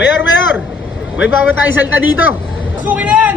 Mayor, Mayor! May bago tayong salta dito. Suki na yan!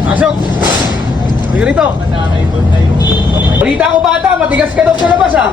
Pasok! Sige rito. Balita ko bata, matigas ka daw sa labas ha.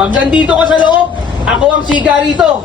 Pag nandito ka sa loob, ako ang siga rito.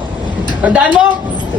Tandaan mo?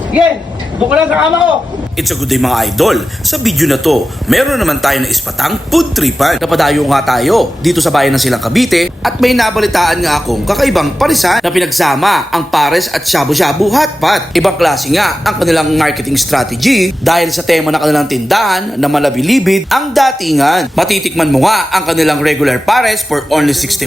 Sige, doon ka lang sa kama ko. It's a good day mga idol. Sa video na to, meron naman tayo na ispatang food tripan. Napadayo nga tayo dito sa bayan ng Silang Cavite at may nabalitaan nga akong kakaibang parisan na pinagsama ang pares at shabu-shabu hotpot. Ibang klase nga ang kanilang marketing strategy dahil sa tema ng kanilang tindahan na malabilibid ang datingan. Matitikman mo nga ang kanilang regular pares for only 60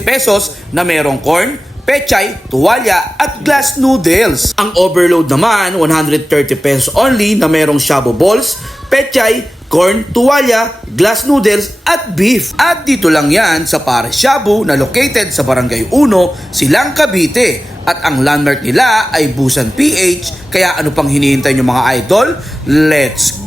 pesos na merong corn, pechay, tuwalya at glass noodles. Ang overload naman, 130 pesos only na merong shabu balls, pechay, corn, tuwalya, glass noodles at beef. At dito lang yan sa Pares Shabu na located sa Barangay 1, Silang Cavite. At ang landmark nila ay Busan PH. Kaya ano pang hinihintay nyo mga idol? Let's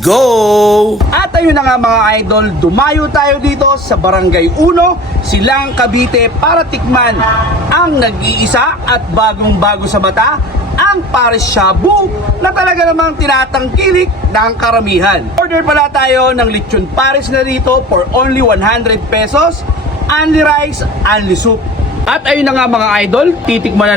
go! At ayun na nga mga idol, dumayo tayo dito sa Barangay 1, Silang Cavite para tikman ang nag-iisa at bagong-bago sa mata ang Paris Shabu na talaga namang tinatangkilik ng karamihan. Order pala tayo ng lechon Paris na dito for only 100 pesos, only rice, only soup. At ayun na nga mga idol, titikman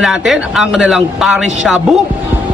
na natin ang kanilang Paris Shabu.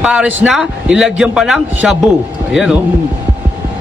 Paris na, ilagyan pa ng shabu. Ayan o.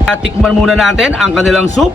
At tikman muna natin ang kanilang soup.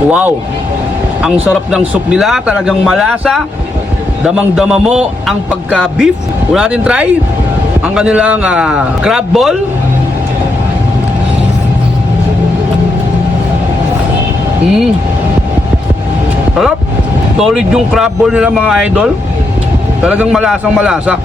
Wow! Ang sarap ng soup nila, talagang malasa. Damang-dama mo ang pagka-beef. Una natin try ang kanilang ah, crab ball. Mm. Sarap. Solid yung crab ball nila mga idol. Talagang malasang malasa.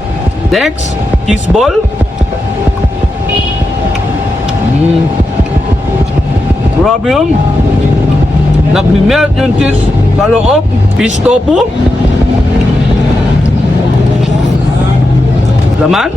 Next, cheese ball. Mm. Grabe yun. Nagmi-melt yung cheese sa loob. Fish tofu. Laman.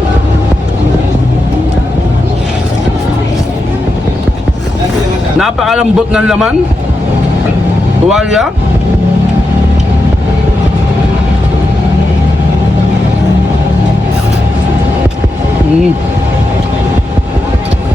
Napakalambot ng laman. Tuwalya. Mm.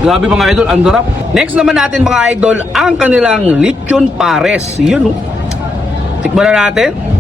Grabe mga idol, ang. Next naman natin mga idol, ang kanilang lechon pares. Yun oh. Tikman na natin.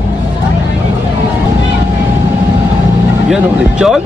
Yan oh, lechon.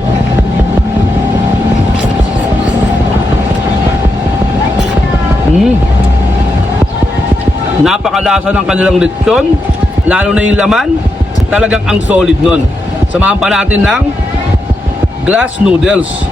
Mm. Napakalasa ng kanilang lechon. Lalo na yung laman. Talagang ang solid nun. Samahan pa natin ng glass noodles.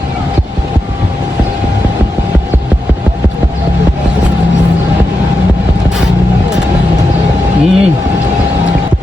Mm.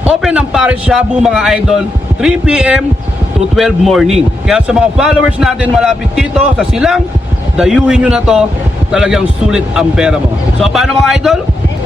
Open ang Paris Shabu mga idol 3 p.m. to 12 morning. Kaya sa mga followers natin malapit dito sa silang, dayuhin nyo na to. Talagang sulit ang pera mo. So paano mga idol?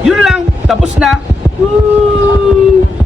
Yun lang. Tapos na. Woo!